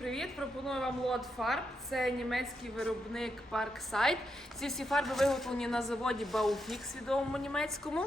Привіт! Пропоную вам лот фарб. Це німецький виробник Parkside. Ці всі фарби виготовлені на заводі Baufix відомому німецькому.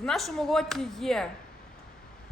В нашому лоті є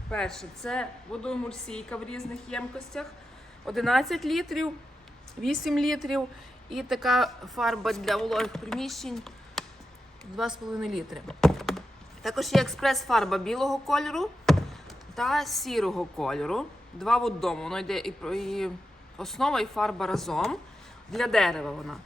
перше це водоемульсійка в різних ємкостях 11 літрів, 8 літрів і така фарба для вологих приміщень 2,5 літри. Також є експрес-фарба білого кольору та сірого кольору. Два в одному. Воно йде і, і основа, і фарба разом. Для дерева вона.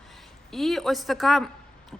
І ось така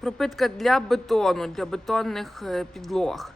пропитка для бетону, для бетонних е, підлог.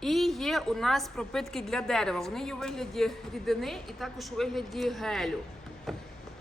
І є у нас пропитки для дерева. Вони є у вигляді рідини і також у вигляді гелю.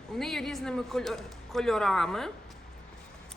Вони є різними кольорами.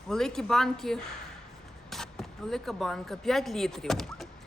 Великі банки, велика банка 5 літрів.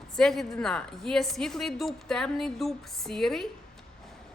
Це рідина. Є світлий дуб, темний дуб, сірий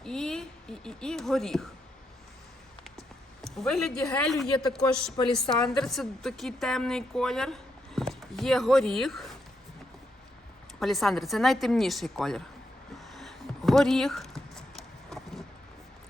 і, і, і, і горіх. У вигляді гелю є також палісандр, це такий темний колір. Є горіх. Палісандр це найтемніший колір. Горіх.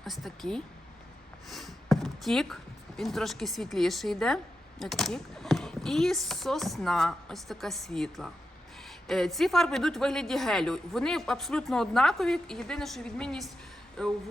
Ось такий. Тік. Він трошки світліший йде, як тік. І сосна, ось така світла. Е, Ці фарби йдуть у вигляді гелю. Вони абсолютно однакові. Єдине, що відмінність в,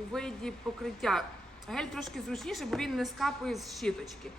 у виді покриття. Гель трошки зручніший, бо він не скапує з щіточки.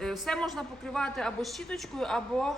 Е, Все можна покривати або щіточкою, або,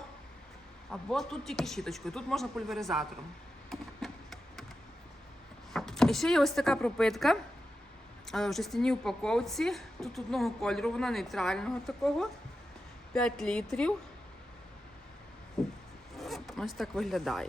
або тут тільки щіточкою. Тут можна пульверизатором. І ще є ось така пропитка е, в жестяній упаковці. Тут одного кольору, вона нейтрального такого. 5 літрів. Ось так виглядає.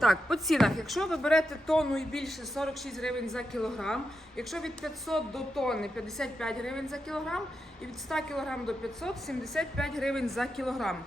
Так, по цінах, якщо ви берете тонну і більше 46 гривень за кілограм, якщо від 500 до тонни 55 гривень за кілограм, і від 100 кілограм до 500 75 гривень за кілограм.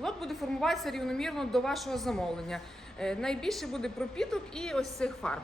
Лот буде формуватися рівномірно до вашого замовлення. Е, найбільше буде пропіток і ось цих фарб.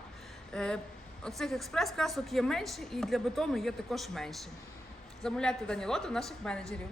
Е, оцих експрес-красок є менше і для бетону є також менше. Замовляйте дані лоти в наших менеджерів.